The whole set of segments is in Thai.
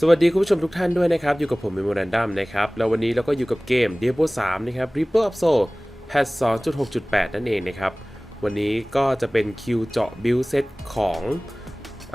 สวัสดีคุณผู้ชมทุกท่านด้วยนะครับ อยู่กับผมเมโมรันดัมนะครับ แล้ววันนี้เราก็อยู่กับเกม Diablo 3 นะครับ Reaper of Soul แพท2.6.8 นั่นเองนะครับ วันนี้ก็จะเป็นคิวเจาะบิลเซตของ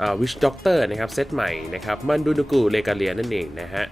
อ่า Witch Doctor นะครับเซตใหม่นะครับมันดูนูกูเลกาเลียนั่นเองนะฮะ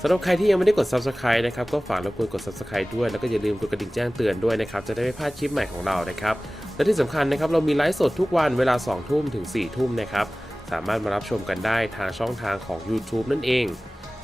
สำหรับใครที่ยังไม่ได้กด Subscribe นะครับ ก็ฝากรบกวนกด Subscribe ด้วย แล้วก็อย่าลืมกดกระดิ่งแจ้งเตือนด้วยนะครับ จะได้ไม่พลาดคลิปใหม่ของเรานะครับ และที่สำคัญนะครับ เรามีไลฟ์สดทุกวันเวลา 2 ทุ่มถึง 4 ทุ่มนะครับ สามารถมารับชมกันได้ทางช่องทางของ YouTube นั่นเอง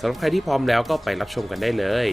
สำหรับใครที่พร้อมแล้วก็ไปรับชมกันได้เลย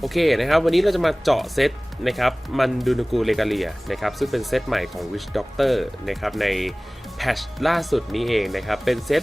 โอเคนะครับวันนี้เราจะมาเจาะเซตนะครับมันดูนูกูเลกาเลียนะครับซึ่งเป็นเซตใหม่ของ Witch Doctor นะครับในแพชล่าสุดนี้เองนะครับเป็นเซต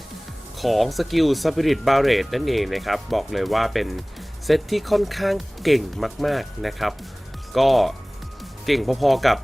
ของสกิล Spirit Barret นั่นเองนะครับบอกเลยว่าเป็นเซตที่ค่อนข้างเก่งมากๆนะครับก็เก่งพอๆกับ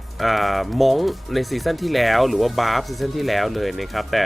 มองในซีซั่นที่แล้วหรือว่าบาร์ฟซีซั่นที่แล้วเลยนะครับแต่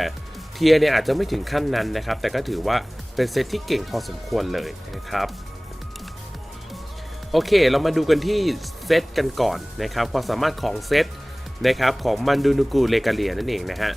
เทียเนี่ยอาจจะไม่ถึงขั้นนั้นนะครับ แต่ก็ถือว่าเป็นเซตที่เก่งพอสมควรเลยนะครับโอเค เรามาดูกันที่เซตกันก่อนนะครับความสามารถของเซตนะครับของมันดูนูกูเลกาเลียนั่นเองนะฮะ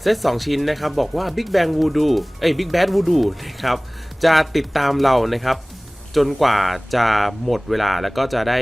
เซต2 ชิ้นนะครับบอกว่า Big Bang Voodoo เอ้ย Big Bad Voodoo นะครับจะติดตามเรานะครับจนกว่าจะหมดเวลาแล้วก็จะได้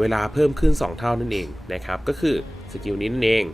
เวลาเพิ่มขึ้น 2 เท่านั่นเองนะครับก็คือสกิลนี้นั่นเอง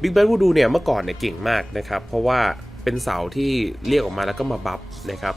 Big Bad Voodoo เนี่ยเมื่อก่อนเนี่ยเก่งมากนะครับเพราะว่าเป็นเสาที่เรียกออกมาแล้วก็มาบัฟนะครับ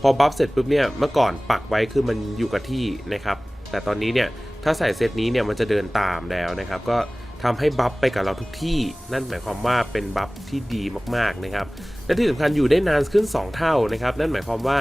พอบัฟเสร็จปุ๊บเนี่ยเมื่อก่อนปักไว้คือมันอยู่กับที่นะครับแต่ตอนนี้เนี่ยถ้าใส่เซตนี้เนี่ยมันจะเดินตามแล้วนะครับก็ทำให้บัฟไปกับเราทุกที่นั่นหมายความว่าเป็นบัฟที่ดีมากๆนะครับและที่สำคัญอยู่ได้นานขึ้น 2 เท่านะครับนั่นหมายความว่า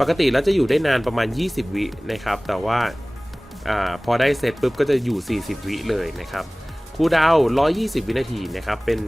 ปกติแล้วจะอยู่ได้นานประมาณ 20 วินะครับแต่ว่า อาพอได้เซตปุ๊บก็จะอยู่ 40 วิเลยนะครับคูดาว 120 วินาทีนะครับเป็น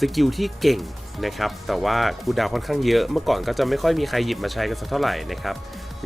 สกิลที่เก่งนะครับแต่ว่าคูดาวค่อนข้างเยอะเมื่อก่อนก็จะไม่ค่อยมีใครหยิบมาใช้กันสักเท่าไหร่นะครับ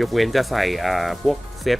ยกเว้นจะใส่อ่าพวกเซต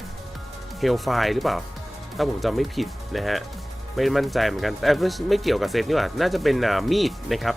เฮลไฟหรือเปล่า ถ้าผมจำไม่ผิดนะฮะไม่มั่นใจเหมือนกันแต่ไม่ไม่เกี่ยวกับเซตนี่หว่าน่าจะเป็นอ่ามีดนะครับ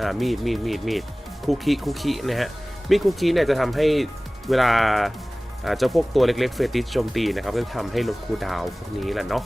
อ่ามีดมีดมีดมีดคุกคีคุกคีนะฮะมีดคุกคีเนี่ยจะทำให้เวลา เจ้าพวกตัวเล็กๆเฟติชโจมตีนะครับก็ทำให้ลดคูดาวพวกนี้แหละเนาะ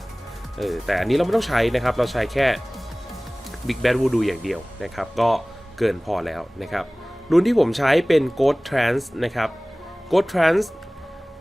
เออแต่อันนี้เราไม่ต้องใช้นะครับ เราใช้แค่ Big Bad Voodoo อย่างเดียวนะครับ ก็เกินพอแล้วนะครับ รุ่นที่ผมใช้เป็น Ghost Trance นะครับ Ghost Trance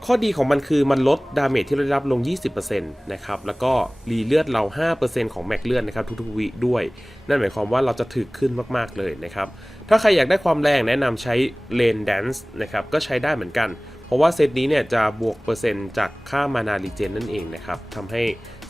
ข้อดีของมันคือมันลดดาเมจที่เราได้รับลง 20%นะครับ แล้วก็รีเลือดเรา 5%ของแม็กเลือดนะครับทุกๆวิด้วย นั่นหมายความว่าเราจะถึกขึ้นมากๆเลยนะครับ ถ้าใครอยากได้ความแรงแนะนำใช้เลนแดนซ์นะครับ ก็ใช้ได้เหมือนกัน เพราะว่าเซตนี้เนี่ยจะบวกเปอร์เซ็นต์จากค่ามานารีเจนนั่นเองนะครับทำให้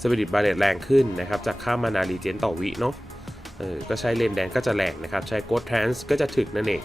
สปิริตบาเลตแรงขึ้นนะครับจากค่ามานารีเจนต่อวิเนาะเออก็ใช้เลนแดนก็จะแรงนะครับ ใช้โกดทรานส์ก็จะถึกนั่นเอง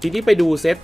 ทีนี้ไปดูเซต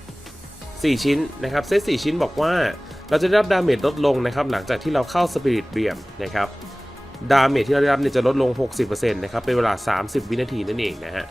4 ชิ้นนะครับ เซต4ชิ้นบอกว่าเราจะได้รับดาเมจลดลงนะครับหลังจากที่เราเข้าสปิริตเรียมนะครับดาเมจที่เราได้รับเนี่ยจะลดลง 60%นะครับเป็นเวลา 30 วินาทีนั่นเองนะฮะ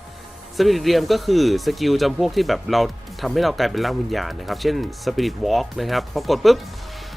สปิริตเรียมก็คือสกิลจำพวกที่แบบเรา ทำให้เรากลายเป็นร่างวิญญาณนะครับ เช่นสปิริตวอล์กนะครับพอกดปุ๊บ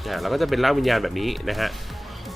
อ่าเราก็จะเป็นร่างวิญญาณแบบนี้นะฮะ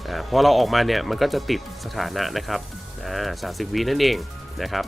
อ่าพอเราออกมาเนี่ยมันก็จะติดสถานะนะครับอ่าสามสิบวินั่นเองนะครับ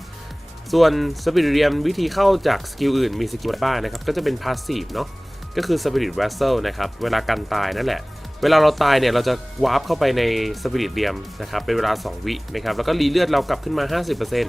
ส่วนสปิริตเรียมวิธีเข้าจากสกิลอื่นมีสกิลบ้างนะครับ ก็จะเป็นพาสซีฟเนาะก็คือสปิริต v ว s เซลนะครับเวลากันตายนั่นแหละ เวลาเราตายเนี่ยเราจะวาร์ปเข้าไปในสปิริตเรียมนะครับเป็นเวลา 2 วินะครับแล้วก็รีเลือดเรากลับขึ้นมา 50%น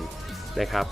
ะครับ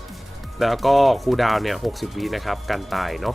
แล้วก็คูลดาวน์เนี่ย60วินะครับกันตายเนาะ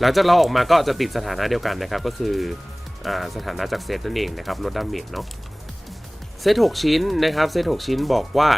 หลังจากเราออกมาก็จะติดสถานะเดียวกันนะครับ ก็คืออสถานะจากเซตนั่นเองนะครับลดดาเมจเนาะเซต6ชิ้นนะครับเซต6ชิ้นบอกว่า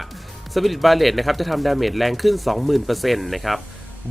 Spirit b a l l e t นะครับจะทำดาเมจแรงขึ้น 20,000%นะครับ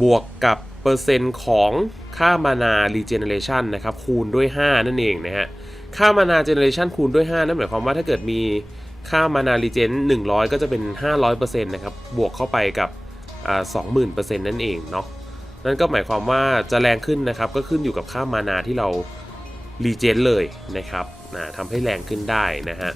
บวกกับเปอร์เซ็นต์ของค่ามานา Regeneration นะครับคูณด้วย 5 นั่นเองนะฮะค่ามานา Generation คูณด้วย 5 นั่นหมายความว่าถ้าเกิดมีค่ามานา Regen 100 ก็จะเป็น 500%นะครับบวกเข้าไปกับ อ่า20,000%นั่นเองเนาะนั่นก็หมายความว่าจะแรงขึ้นนะครับก็ขึ้นอยู่กับค่ามานาที่เรา Regen เลยนะครับทำให้แรงขึ้นได้นะฮะ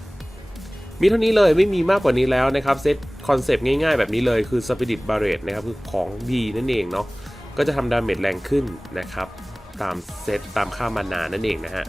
มีเท่านี้เลยไม่มีมากกว่านี้แล้วนะครับเซตคอนเซปต์ง่ายๆแบบนี้เลยคือ Spirit Barret นะครับคือของดีนั่นเองเนาะก็จะทำดาเมจแรงขึ้นนะครับตามเซตตามค่ามานานั่นเองนะฮะ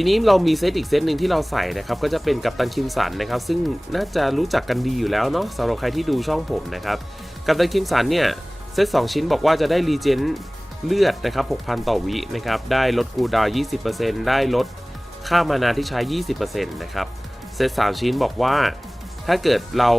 ทีนี้เรามีเซตอีกเซตหนึ่งที่เราใส่นะครับก็จะเป็นกัปตันคิมสันนะครับซึ่งน่าจะรู้จักกันดีอยู่แล้วเนาะสำหรับใครที่ดูช่องผมนะครับกัปตันคิมสันเนี่ยเซต2 ชิ้นบอกว่าจะได้รีเจนเลือดนะครับ6,000 ต่อวินะครับได้ลดกูดาวน์20%ได้ลดค่ามานาที่ใช้ 20%นะครับเซต3ชิ้นบอกว่า ถ้าเกิดเรา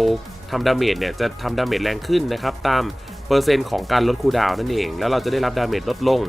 ทำดาเมจเนี่ยจะทำดาเมจแรงขึ้นนะครับตามเปอร์เซ็นต์ของการลดคูดาวนั่นเอง แล้วเราจะได้รับดาเมจลดลง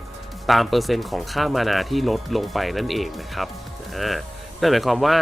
ตามเปอร์เซ็นต์ของค่ามานาที่ลดลงไปนั่นเองนะครับนั่นหมายความว่า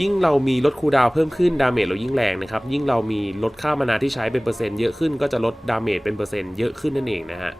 ยิ่งเรามีลดคูดาวเพิ่มขึ้นดาเมจเรายิ่งแรงนะครับยิ่งเรามีลดค่ามานาที่ใช้เป็นเปอร์เซ็นต์เยอะขึ้นก็จะลดดาเมจเป็นเปอร์เซ็นต์เยอะขึ้นนั่นเองนะฮะ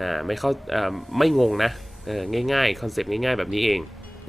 อ่าไม่เข้าอ่าไม่งงนะเออง่ายๆคอนเซปต์ง่ายๆแบบนี้เอง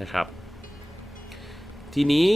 นะครับทีนี้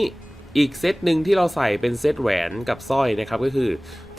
อีกเซตหนึ่งที่เราใส่เป็นเซตแหวนกับสร้อยนะครับก็คือ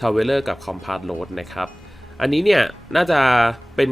ทาวเวลเลอร์กับคอมพาร์ตโรดนะครับอันนี้เนี่ยน่าจะเป็น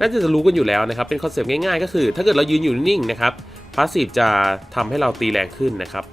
น่าจะรู้กันอยู่แล้วนะครับ เป็นคอนเซปต์ง่ายๆ ก็คือ ถ้าเกิดเรายืนอยู่นิ่งๆนะครับพาสซีฟจะทำให้เราตีแรงขึ้นนะครับ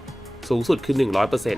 สูงสุดคือ 100%น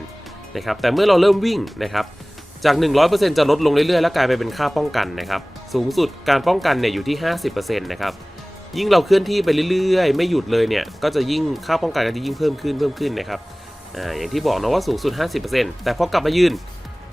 ะครับ แต่เมื่อเราเริ่มวิ่งนะครับ จาก 100%จะลดลงเรื่อยๆ แล้วกลายไปเป็นค่าป้องกันนะครับ สูงสุดการป้องกันเนี่ยอยู่ที่ 50%นะครับ ยิ่งเราเคลื่อนที่ไปเรื่อยๆ ไม่หยุดเลยเนี่ย ก็จะยิ่งค่าป้องกันก็จะยิ่งเพิ่มขึ้นเพิ่มขึ้นนะครับ อ่า อย่างที่บอกนะว่าสูงสุด 50%แต่พอกลับมายืน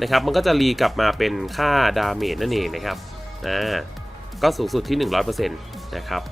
นะครับ มันก็จะรีกลับมาเป็นค่าดาเมจนั่นเองนะครับ อ่า ก็สูงสุดที่ 100%นะครับ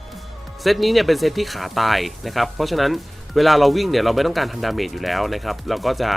เซตนี้เนี่ยเป็นเซตที่ขาตายนะครับ เพราะฉะนั้นเวลาเราวิ่งเนี่ยเราไม่ต้องการทำดาเมจอยู่แล้วนะครับ เราก็จะ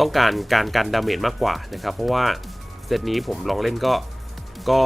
ต้องการการกันดาเมจมากกว่านะครับ เพราะว่าเซตนี้ผมลองเล่นก็ก็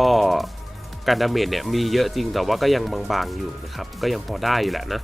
การดาเมจเนี่ยมีเยอะจริงแต่ว่าก็ยังบางๆอยู่นะครับ ก็ยังพอได้อยู่แหละนะ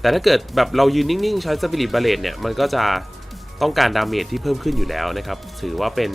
แต่ถ้าเกิดแบบเรายืนนิ่งๆใช้สปิริตบาเลตเนี่ยมันก็จะต้องการดาเมจที่เพิ่มขึ้นอยู่แล้วนะครับ ถือว่าเป็น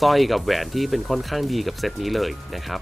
สร้อยกับแหวนที่เป็นค่อนข้างดีกับเซตนี้เลยนะครับ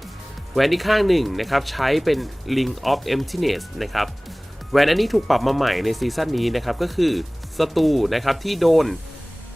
แหวนอีกข้างหนึ่งนะครับใช้เป็น Ring of Emptiness นะครับแหวนอันนี้ถูกปรับมาใหม่ในซีซั่นนี้นะครับก็คือศัตรูนะครับที่โดน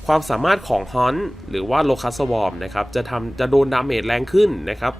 ความสามารถของฮอนหรือว่าโลคัสวอมนะครับจะทำจะโดนดาเมจแรงขึ้นนะครับ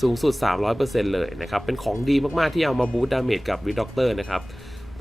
สูงสุด 300%เลยนะครับเป็นของดีมากๆที่เอามาบูตดาเมจกับวิดด็อกเตอร์นะครับ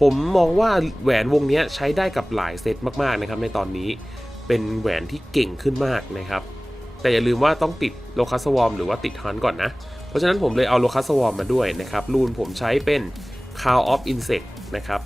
ผมมองว่าแหวนวงนี้ใช้ได้กับหลายเซตมากๆนะครับในตอนนี้เป็นแหวนที่เก่งขึ้นมากนะครับ แต่อย่าลืมว่าต้องติดโลคัสวอมหรือว่าติดฮันก่อนนะ เพราะฉะนั้นผมเลยเอาโลคัสวอมมาด้วยนะครับ รูนผมใช้เป็น Call of Insect นะครับ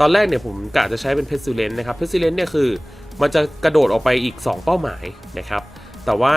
ตอนแรกเนี่ยผมกะจะใช้เป็น Pestilence นะครับ Pestilence เนี่ยคือมันจะกระโดดออกไปอีก 2 เป้าหมายนะครับ แต่ว่า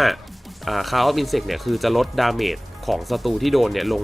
อ่า Call of Insect เนี่ยคือจะลดดาเมจของศัตรูที่โดนเนี่ยลง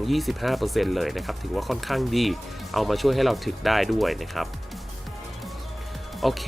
25%เลยนะครับ ถือว่าค่อนข้างดี เอามาช่วยให้เราถึกได้ด้วยนะครับ โอเค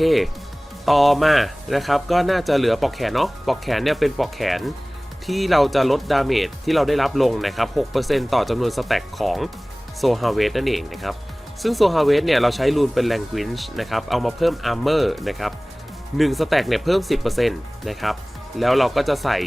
ต่อมานะครับก็น่าจะเหลือปอกแขนเนาะปอกแขนเนี่ยเป็นปอกแขนที่เราจะลดดาเมจที่เราได้รับลงนะครับ 6%ต่อจำนวนสแต็กของโซฮาเวสนั่นเองนะครับ ซึ่งโซฮาเวสเนี่ย เราใช้รูนเป็นแรงกวินช์นะครับ เอามาเพิ่มอาร์เมอร์นะครับ1สแต็กเนี่ยเพิ่ม 10%นะครับ แล้วเราก็จะใส่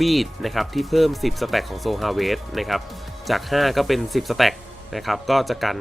มีดนะครับที่เพิ่ม 10 สแต็กของโซฮาเวสนะครับ จาก 5 ก็เป็น 10 สแต็กนะครับ ก็จะกัน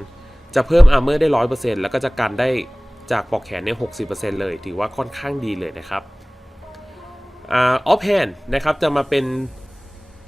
จะเพิ่มอาร์เมอร์ได้ 100%แล้วก็จะกันได้ จากปอกแขนเนี่ย60%เลย ถือว่าค่อนข้างดีเลยนะครับออฟแฮนนะครับจะมาเป็น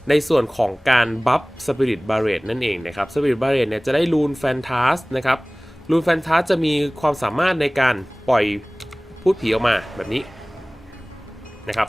ในส่วนของการบัฟสปิริตบาร์เรตนั่นเองนะครับสปิริตบาร์เรตเนี่ยจะได้รูนแฟนตาสนะครับรูนแฟนตาสจะมีความสามารถในการปล่อยพูดผีออกมาแบบนี้นะครับ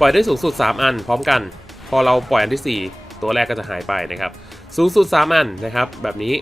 ปล่อยได้สูงสุด 3 อันพร้อมกัน พอเราปล่อยอันที่ 4 ตัวแรกก็จะหายไปนะครับ สูงสุด 3 อันนะครับแบบนี้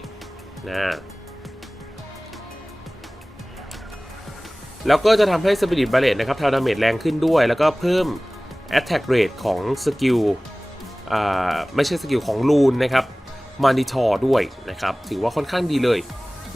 นะ แล้วก็จะทำให้สปิริตบาเลตนะครับทำดาเมจแรงขึ้นด้วย แล้วก็เพิ่ม Attack Rate ของสกิลไม่ใช่สกิลของรูนนะครับมานิทอร์ด้วยนะครับถือว่าค่อนข้างดีเลย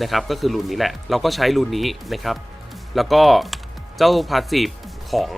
นะครับก็คือรูนนี้แหละ เราก็ใช้รูนนี้นะครับ แล้วก็เจ้าพาสซีฟของ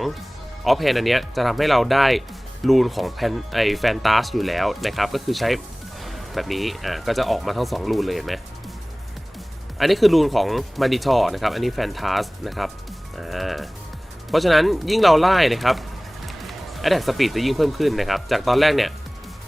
ออฟแพนอันเนี้ยจะทำให้เราได้รูนของแพนไอแฟนตาสอยู่แล้วนะครับ ก็คือใช้แบบนี้อ่าก็จะออกมาทั้ง 2 รูนเลยเห็นไหม อันนี้คือรูนของมานิทอร์นะครับ อันนี้แฟนตาสนะครับอ่าเพราะฉะนั้นยิ่งเราไล่นะครับ Attack Speed จะยิ่งเพิ่มขึ้นนะครับ จากตอนแรกเนี่ย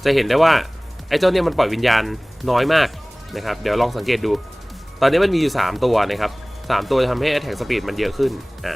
จะเห็นได้ว่าไอ้เจ้าเนี่ยมันปล่อยวิญญาณน้อยมากนะครับ เดี๋ยวลองสังเกตดู ตอนนี้มันมีอยู่ 3 ตัวนะครับ 3 ตัวจะทำให้ Attack Speed มันเยอะขึ้นอะ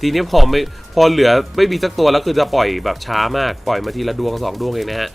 ทีนี้พอไม่พอเหลือไม่มีสักตัวแล้วคือจะปล่อยแบบช้ามากปล่อยมาทีละดวง 2 ดวงเองนะฮะ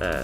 อ่า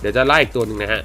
เดี๋ยวจะไล่อีกตัวหนึ่งนะฮะ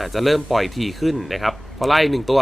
อาจจะเริ่มปล่อยถี่ขึ้นนะครับพอไล่หนึ่งตัว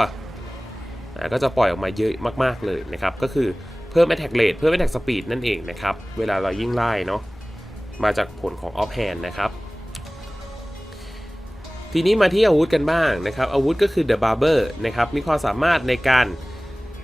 ก็จะปล่อยออกมาเยอะมากๆเลยนะครับ ก็คือเพิ่ม attack rate เพิ่ม attack speed นั่นเองนะครับ เวลาเรายิ่งไล่เนาะมาจากผลของ off hand นะครับทีนี้มาที่อาวุธกันบ้างนะครับ อาวุธก็คือ the barber นะครับ มีความสามารถในการ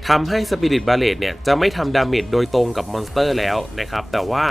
ทำให้ spirit ballet เนี่ย จะไม่ทำดาเมจโดยตรงกับมอนสเตอร์แล้วนะครับ แต่ว่า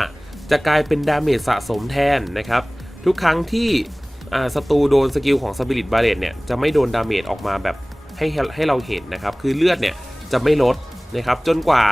จะกลายเป็นดาเมจสะสมแทนนะครับ ทุกครั้งที่ ศัตรูโดนสกิลของ spirit ballet เนี่ยจะไม่โดนดาเมจออกมาแบบให้ให้เราเห็นนะครับ คือเลือดเนี่ยจะไม่ลดนะครับจนกว่า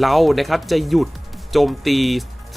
เรานะครับจะหยุดโจมตี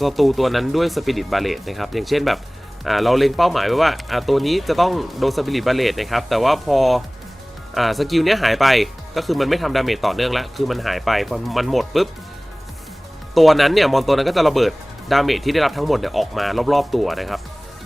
ศัตรูตัวนั้นด้วยสปิริตบาเลตนะครับอย่างเช่นแบบเราเล็งเป้าหมายไว้ว่าตัวนี้จะต้องโดนสปิริตบาเลตนะครับแต่ว่าพออสกิลเนี้ยหายไปก็คือมันไม่ทำดาเมจต่อเนื่องแล้วคือมันหายไปพอมันหมดปุ๊บตัวนั้นเนี่ยมอนตัวนั้นก็จะระเบิดดาเมจที่ได้รับทั้งหมดเนี่ยออกมารอบๆตัวนะครับ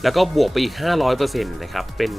แล้วก็บวกไปอีก 500%นะครับ เป็น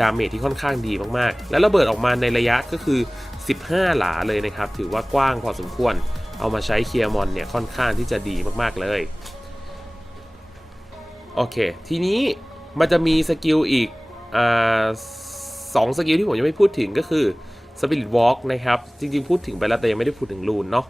ดาเมจที่ค่อนข้างดีมากๆ แล้วระเบิดออกมาในระยะก็คือ 15 หลาเลยนะครับ ถือว่ากว้างพอสมควร เอามาใช้เคลียร์มอนเนี่ยค่อนข้างที่จะดีมากๆเลย โอเค ทีนี้มันจะมีสกิลอีกอ่าสองสกิลที่ผมยังไม่พูดถึงก็คือ Spirit Walk นะครับ จริงๆ พูดถึงไปแล้วแต่ยังไม่ได้พูดถึงรูนเนาะ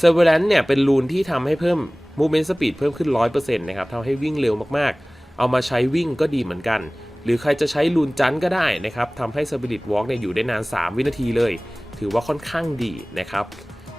s e r v e r a n c e เนี่ยเป็นรูนที่ทำให้เพิ่ม Movement Speed เพิ่มขึ้น 100%นะครับทำให้วิ่งเร็วมากๆ เอามาใช้วิ่งก็ดีเหมือนกัน หรือใครจะใช้รูนจันก็ได้นะครับทำให้ Spirit Walk เนี่ยอยู่ได้นาน 3 วินาทีเลย ถือว่าค่อนข้างดีนะครับ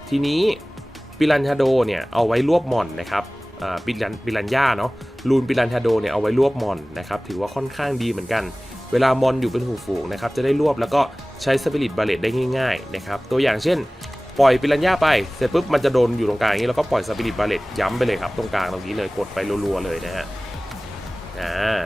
ทีนี้ปิรันชาโดเนี่ยเอาไว้รวบมอนนะครับปิรันปิรันย่าเนาะรูนปิรันชาโดเนี่ยเอาไว้รวบมอนนะครับถือว่าค่อนข้างดีเหมือนกัน เวลามอนอยู่เป็นฝูงๆนะครับจะได้รวบแล้วก็ใช้สปิริตบาเลตได้ง่ายๆนะครับตัวอย่างเช่นปล่อยปิรันย่าไปเสร็จปุ๊บมันจะโดนอยู่ตรงกลางอย่างนี้แล้วก็ปล่อยสปิริตบาเลตย้ำไปเลยครับตรงกลางตรงนี้เลยกดไปรัวๆเลยนะฮะ อ่า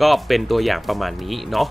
ก็เป็นตัวอย่างประมาณนี้เนาะ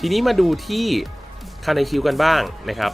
ทีนี้มาดูที่คาในคิวกันบ้างนะครับ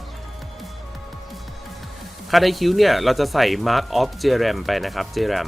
คาไดคิวเนี่ยเราจะใส่ Mark of j r a m ไปนะครับ j r a m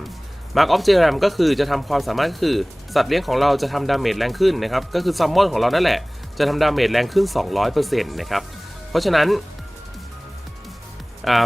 Mark of j r a m ก็คือจะทำความสามารถก็คือสัตว์เลี้ยงของเราจะทำดาเมจแรงขึ้นนะครับก็คือซัมมอนของเรานั่นแหละ จะทำดาเมจแรงขึ้น 200%นะครับเพราะฉะนั้น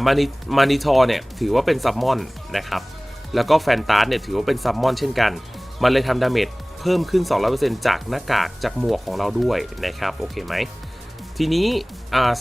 มานิมานิทอร์เนี่ยถือว่าเป็นซัมมอนนะครับแล้วก็แฟนตาร์เนี่ยถือว่าเป็นซัมมอนเช่นกัน มันเลยทำดาเมจเพิ่มขึ้น 200%จากหน้ากากจากหมวกของเราด้วยนะครับ โอเคไหม ทีนี้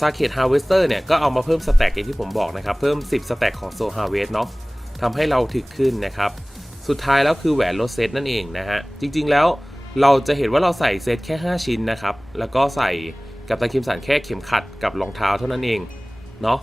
ซาเ a ตฮาวเวสเตอร์เนี่ย ก็เอามาเพิ่มสแต็กอย่างที่ผมบอกนะครับ เพิ่ม 10 สแต็กของโซฮาเวสเนาะทำให้เราถึกขึ้นนะครับ สุดท้ายแล้วคือแหวนลดเซตนั่นเองนะฮะ จริงๆแล้วเราจะเห็นว่าเราใส่เซตแค่ 5 ชิ้นนะครับ แล้วก็ใส่กับตันคิมสันแค่เข็มขัดกับรองเท้าเท่านั้นเองเนาะ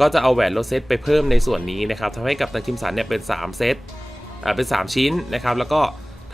ก็จะเอาแหวนลดเซตไปเพิ่มในส่วนนี้นะครับทำให้กับตันคิมสันเนี่ยเป็น 3 เซตอ่าเป็น 3 ชิ้นนะครับ แล้วก็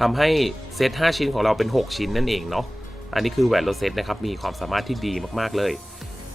ทำให้เซต5ชิ้นของเราเป็น 6 ชิ้นนั่นเองเนาะอันนี้คือแหวนโรเซตนะครับมีความสามารถที่ดีมากๆเลย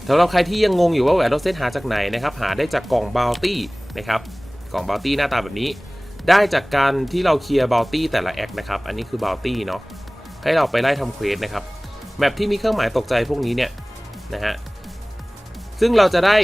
สำหรับใครที่ยังงงอยู่ว่าแหวนโรเซตหาจากไหนนะครับหาได้จากกล่องบ o ลตี้นะครับกล่องบ o ลตี้หน้าตาแบบนี้ ได้จากการที่เราเคลียร์บ o ลตี้แต่ละแอคนะครับอันนี้คือบ o ลตี้เนาะให้เราไปไล่ทำเควสนะครับแมปที่มีเครื่องหมายตกใจพวกนี้เนี่ยนะฮะซึ่งเราจะได้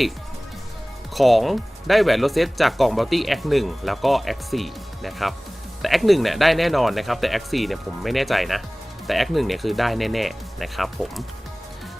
ของได้แหวนโรเซตจากกล่องบ o ลตี้แอค1แล้วก็แอค4นะครับ แต่แอค1เนี่ยได้แน่นอนนะครับ แต่แอค4เนี่ยผมไม่แน่ใจนะ แต่แอคหนึ่งเนี่ยคือได้แน่ๆนะครับผม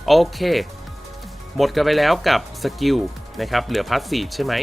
โอเคหมดกันไปแล้วกับสกิลนะครับเหลือพาสซีฟใช่ไหม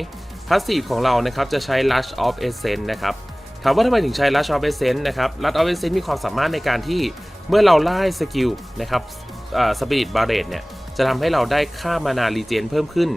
พาสซีฟของเรานะครับจะใช้ Rush of Essence นะครับถามว่าทำไมถึงใช้ Rush of Essence นะครับ Rush of Essence มีความสามารถในการที่เมื่อเราไล่สกิลนะครับสปิริตบาร์เรตเนี่ยจะทำให้เราได้ค่ามานารีเจนเพิ่มขึ้น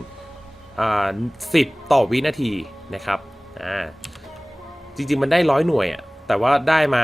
10 ต่อวินาทีนะครับอ่า จริง ๆ มันได้ร้อยหน่วยอะแต่ว่าได้มา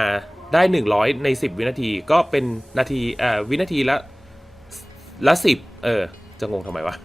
ได้ 100 ใน 10 วินาทีก็เป็นนาทีเอ่อวินาทีละละ10เออ จะงงทำไมวะ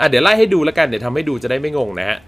อะเดี๋ยวไล่ให้ดูแล้วกันเดี๋ยวทำให้ดูจะได้ไม่งงนะฮะ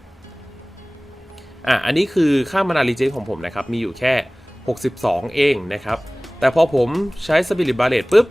อะอันนี้คือค่ามานารีเจของผมนะครับ มีอยู่แค่ 62 เองนะครับ แต่พอผมใช้สปิริตบาเลตปุ๊บ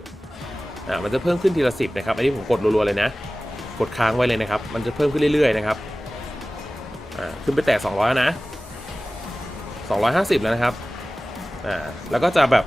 อะมันจะเพิ่มขึ้นทีละ10นะครับ อันนี้ผมกดรัวๆเลยนะ กดค้างไว้เลยนะครับ มันจะเพิ่มขึ้นเรื่อยๆนะครับอ่าขึ้นไปแตะ200แล้วนะ 250 แล้วนะครับอ่าแล้วก็จะแบบ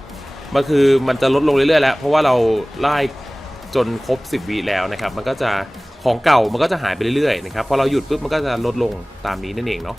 มันคือมันจะลดลงเรื่อยๆแล้ว เพราะว่าเราไล่จนครบ 10วิแล้วนะครับ มันก็จะของเก่ามันก็จะหายไปเรื่อยๆนะครับพอเราหยุดปุ๊บมันก็จะลดลงตามนี้นั่นเองเนาะ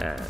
อ่า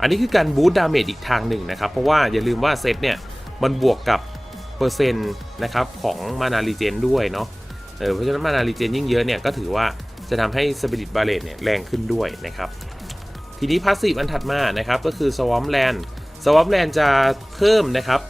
อันนี้คือการบูสต์ดาเมจอีกทางหนึ่งนะครับ เพราะว่าอย่าลืมว่าเซตเนี่ยมันบวกกับเปอร์เซ็นต์นะครับของมานารีเจนด้วยเนาะเออเพราะฉะนั้นมานารีเจนยิ่งเยอะเนี่ยก็ถือว่าจะทำให้สปิริตบาเลตเนี่ยแรงขึ้นด้วยนะครับ ทีนี้พาสซีฟอันถัดมานะครับก็คือ Swarm Land สวอปแลนจะเพิ่มนะครับ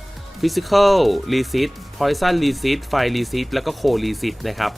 Physical Resist Poison Resist Fire Resist แล้วก็ Cold Resist นะครับ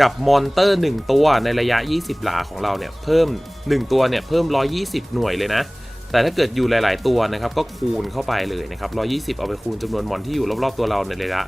กับมอนเตอร์ 1 ตัวในระยะ 20 หลาของเราเนี่ยเพิ่ม 1 ตัวเนี่ยเพิ่ม 120 หน่วยเลยนะ แต่ถ้าเกิดอยู่หลาย ๆ ตัวนะครับก็คูณเข้าไปเลยนะครับ 120 เอาไปคูณจำนวนมอนที่อยู่รอบ ๆ ตัวเราในระยะ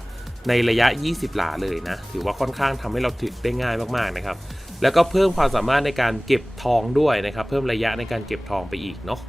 ในระยะ 20 หลาเลยนะ ถือว่าค่อนข้างทำให้เราถึกได้ง่ายมาก ๆ นะครับ แล้วก็เพิ่มความสามารถในการเก็บทองด้วยนะครับ เพิ่มระยะในการเก็บทองไปอีกเนาะ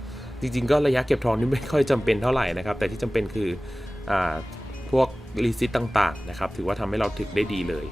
จริงๆ ก็ระยะเก็บทองนี่ไม่ค่อยจำเป็นเท่าไหร่นะครับ แต่ที่จำเป็นคืออาพวกรีซิตต่างๆนะครับ ถือว่าทำให้เราถึกได้ดีเลย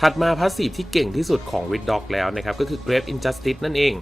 ถัดมาพาสซีฟที่เก่งที่สุดของวิดด็อกแล้วนะครับ ก็คือ Grave Injustice นั่นเอง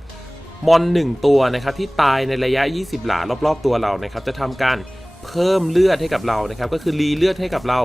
มอน 1 ตัวนะครับที่ตายในระยะ 20 หลารอบๆ ตัวเรานะครับ จะทำการเพิ่มเลือดให้กับเรานะครับ ก็คือรีเลือดให้กับเรา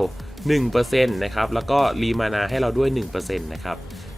1%นะครับแล้วก็รีมานาให้เราด้วย 1%นะครับ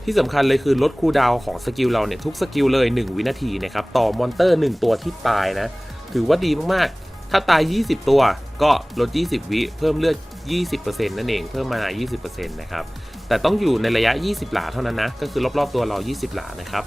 ที่สำคัญเลยคือลดคูลดาวของสกิลเราเนี่ยทุกสกิลเลย 1 วินาทีนะครับต่อมอนเตอร์ 1 ตัวที่ตายนะ ถือว่าดีมากๆ ถ้าตาย 20 ตัวก็ลด 20 วิเพิ่มเลือด 20%นั่นเองเพิ่มมานา20%นะครับแต่ต้องอยู่ในระยะ 20 หลาเท่านั้นนะ ก็คือรอบๆตัวเรา 20 หลานะครับ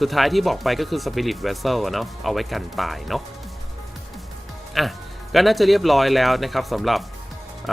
สุดท้ายที่บอกไปก็คือ Spirit Vessel เนาะเอาไว้กันตายเนาะอะก็น่าจะเรียบร้อยแล้วนะครับสำหรับอ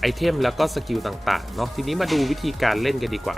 ไอเทมแล้วก็สกิลต่างๆเนาะทีนี้มาดูวิธีการเล่นกันดีกว่า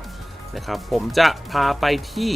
นะครับผมจะพาไปที่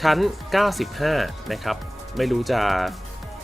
ชั้น 95 นะครับ ไม่รู้จะ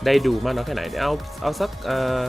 ได้ดูมากน้อยแค่ไหน เอาเอาสักเอ่อ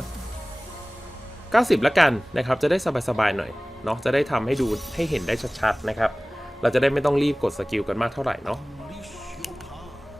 90 ละกันนะครับ จะได้สบายๆหน่อยเนาะ จะได้ทำให้ดูให้เห็นได้ชัดๆนะครับ เราจะได้ไม่ต้องรีบกดสกิลกันมากเท่าไหร่เนาะ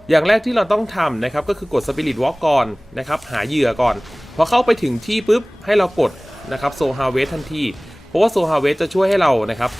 อย่างแรกที่เราต้องทำนะครับก็คือกด Spirit Walk ก่อนนะครับ หาเหยื่อก่อน พอเข้าไปถึงที่ปุ๊บให้เรากดนะครับโซฮาเวสทันที เพราะว่าโซฮาเวสจะช่วยให้เรานะครับ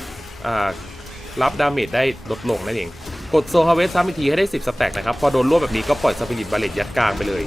รับดาเมจได้ลดลงนั่นเอง กดโซฮาเวสซ้ำอีกทีให้ได้ 10 สแต็กนะครับ พอโดนรวบแบบนี้ก็ปล่อยสปิริตบาเลตยัดกลางไปเลย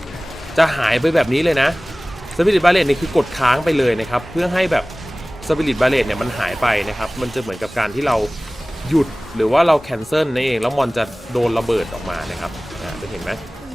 จะหายไปแบบนี้เลยนะสปิริตบาเลตเนี่ยคือกดค้างไปเลยนะครับ เพื่อให้แบบสปิริตบาเลตเนี่ยมันหายไปนะครับ มันจะเหมือนกับการที่เราหยุดหรือว่าเราแคนเซิลนั่นเอง แล้วมอนจะโดนระเบิดออกมานะครับอ่าจะเห็นไหม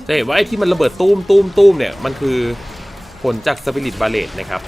จะเห็นว่าไอ้ที่มันระเบิดตุ้มตุ้มตุ้มเนี่ยมันคือผลจากสปิริตบาเลตนะครับ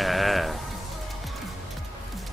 อ่า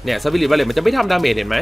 เนี่ยสปิริตบาเลตมันจะไม่ทำดาเมจเห็นไหม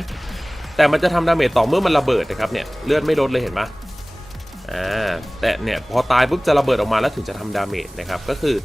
แต่มันจะทำดาเมจต่อเมื่อมันระเบิดนะครับเนี่ยเลือดไม่ลดเลยเห็นไหมอ่าแต่เนี่ยพอตายปุ๊บจะระเบิดออกมาแล้วถึงจะทำดาเมจนะครับก็คือ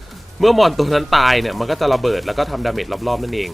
เมื่อมอนตัวนั้นตายเนี่ยมันก็จะระเบิดแล้วก็ทำดาเมจรอบๆนั่นเอง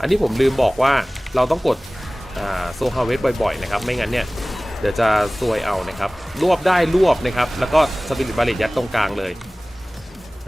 อันนี้ผมลืมบอกว่าเราต้องกดอ่าโซฮาเวสบ่อยๆนะครับไม่งั้นเนี่ยเดี๋ยวจะซวยเอานะครับรวบได้รวบนะครับแล้วก็สปิริตบาเลตยัดตรงกลางเลย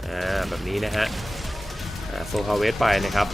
อ่าแบบนี้นะฮะโซฮาเวสไปนะครับ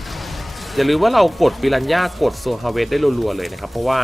อย่าลืมว่าเรากดปิรันย่ากดโซฮาเวสได้รัวๆเลยนะครับ เพราะว่า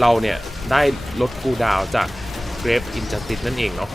เราเนี่ยได้ลดคูดาวจากเกรฟอินจัสติสนั่นเองเนาะ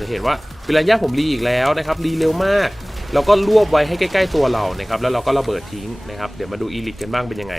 จะเห็นว่าปิรันย่าผมรีอีกแล้วนะครับรีเร็วมากแล้วก็รวบไว้ให้ใกล้ ๆตัวเรานะครับแล้วเราก็ระเบิดทิ้งนะครับเดี๋ยวมาดูอีลิกกันบ้างเป็นยังไง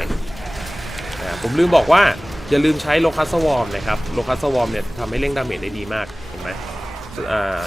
ผมลืมบอกว่าอย่าลืมใช้โลคัสวอมนะครับโลคัสวอมเนี่ยทำให้เร่งดาเมจได้ดีมากเห็นไหม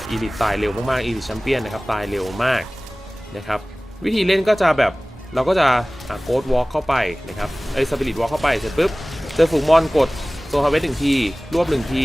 อีลิตตายเร็วมากๆอีลิตแชมเปี้ยนนะครับตายเร็วมากนะครับวิธีเล่นก็จะแบบ เราก็จะโกดวอล์กเข้าไปนะครับไอ้สปิริตวอล์กเข้าไปเสร็จปุ๊บเจอฝูงมอนกดโซฮาเวสหนึ่งทีรวบหนึ่งที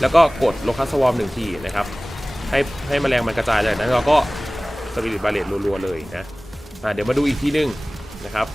แล้วก็กดโลคัสวอมหนึ่งทีนะครับให้ให้แมลงมันกระจายเลยนั้นเราก็สปิริตบาเลตรัวๆเลยนะอ่าเดี๋ยวมาดูอีกทีหนึงนะครับ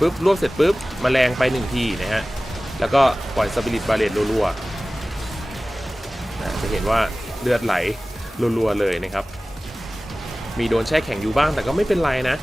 ปุ๊บรวบเสร็จปุ๊บแมลงไปหนึ่งทีนะฮะแล้วก็ปล่อยสปิริตบาเลตรัวๆนะจะเห็นว่าเลือดไหลรัวๆเลยนะครับมีโดนแช่แข็งอยู่บ้างแต่ก็ไม่เป็นไรนะ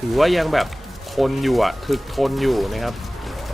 ถือว่ายังแบบทนอยู่อะถึกทนอยู่นะครับ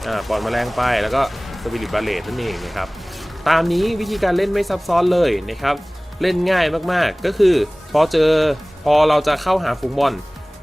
อ่าปล่อยแมลงไปแล้วก็สปิริตบาเลตนั่นเองนะครับตามนี้วิธีการเล่นไม่ซับซ้อนเลยนะครับ เล่นง่ายมากๆ ก็คือพอเจอพอเราจะเข้าหาฝูงมอน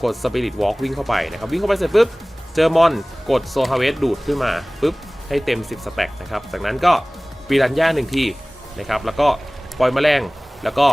กดสปิริตวอล์กวิ่งเข้าไปนะครับ วิ่งเข้าไปเสร็จปุ๊บ เจอมอนกดโซฮาเวสดูดขึ้นมาปุ๊บ ให้เต็ม 10 สแต็กนะครับ จากนั้นก็ปีรันย่าหนึ่งทีนะครับ แล้วก็ปล่อยแมลงแล้วก็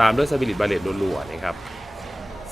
ตามด้วยสปิริตบาเลตรัวๆนะครับ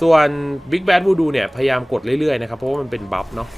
ส่วน Big Bad Voodoo เนี่ยพยายามกดเรื่อยๆนะครับ เพราะว่ามันเป็นบัฟเนาะ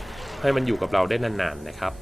ให้มันอยู่กับเราได้นานๆนะครับ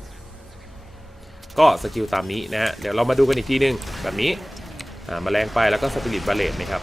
ก็สกิลตามนี้นะฮะเดี๋ยวเรามาดูกันอีกทีนึง แบบนี้มาแรงไปแล้วก็สปิริตบาเลตนะครับ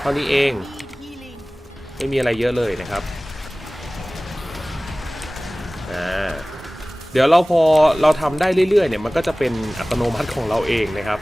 เท่านี้เองไม่มีอะไรเยอะเลยนะครับอ่าเดี๋ยวเราพอเราทำได้เรื่อยๆเนี่ยมันก็จะเป็นอัตโนมัติของเราเองนะครับ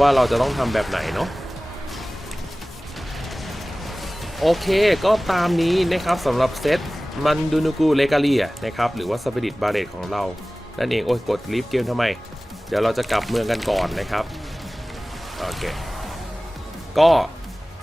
ว่าเราจะต้องทำแบบไหนเนาะ โอเคก็ตามนี้นะครับสำหรับเซตมันดูนูกูเลกาเลียนะครับหรือว่าสปิริตบาเลตของเรา นั่นเอง โอ้ยกดลีฟเกมทำไม เดี๋ยวเราจะกลับเมืองกันก่อนนะครับ โอเค ก็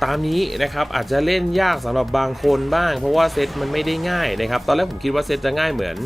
ตามนี้นะครับอาจจะเล่นยากสำหรับบางคนบ้าง เพราะว่าเซตมันไม่ได้ง่ายนะครับ ตอนแรกผมคิดว่าเซตจะง่ายเหมือน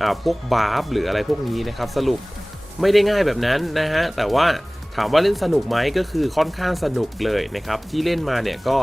อ่าพวกบาร์ฟหรืออะไรพวกนี้นะครับสรุปไม่ได้ง่ายแบบนั้นนะฮะแต่ว่าถามว่าเล่นสนุกไหมก็คือค่อนข้างสนุกเลยนะครับที่เล่นมาเนี่ยก็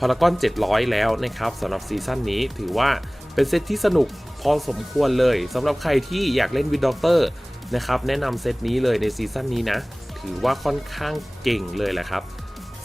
พารากอน 700 แล้วนะครับสำหรับซีซั่นนี้ถือว่าเป็นเซตที่สนุกพอสมควรเลยสำหรับใครที่อยากเล่นวิดด็อกเตอร์นะครับแนะนำเซตนี้เลยในซีซั่นนี้นะ ถือว่าค่อนข้างเก่งเลยแหละครับ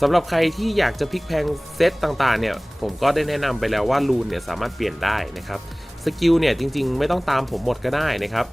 สำหรับใครที่อยากจะพลิกแพงเซตต่างๆเนี่ยผมก็ได้แนะนำไปแล้วว่ารูนเนี่ยสามารถเปลี่ยนได้นะครับสกิลเนี่ยจริงๆ ไม่ต้องตามผมหมดก็ได้นะครับ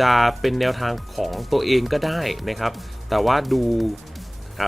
จะเป็นแนวทางของตัวเองก็ได้นะครับ แต่ว่าดู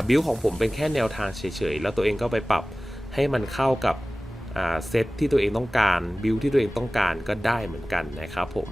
บิลของผมเป็นแค่แนวทางเฉยๆ แล้วตัวเองก็ไปปรับ ให้มันเข้ากับเซตที่ตัวเองต้องการบิลที่ตัวเองต้องการก็ได้เหมือนกันนะครับผม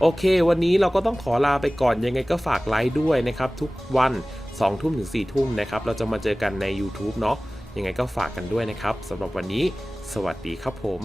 โอเค วันนี้เราก็ต้องขอลาไปก่อนยังไงก็ฝากไลค์ด้วยนะครับ ทุกวัน2ทุ่มถึง4ทุ่มนะครับ เราจะมาเจอกันใน YouTube เนาะยังไงก็ฝากกันด้วยนะครับสำหรับวันนี้ สวัสดีครับผม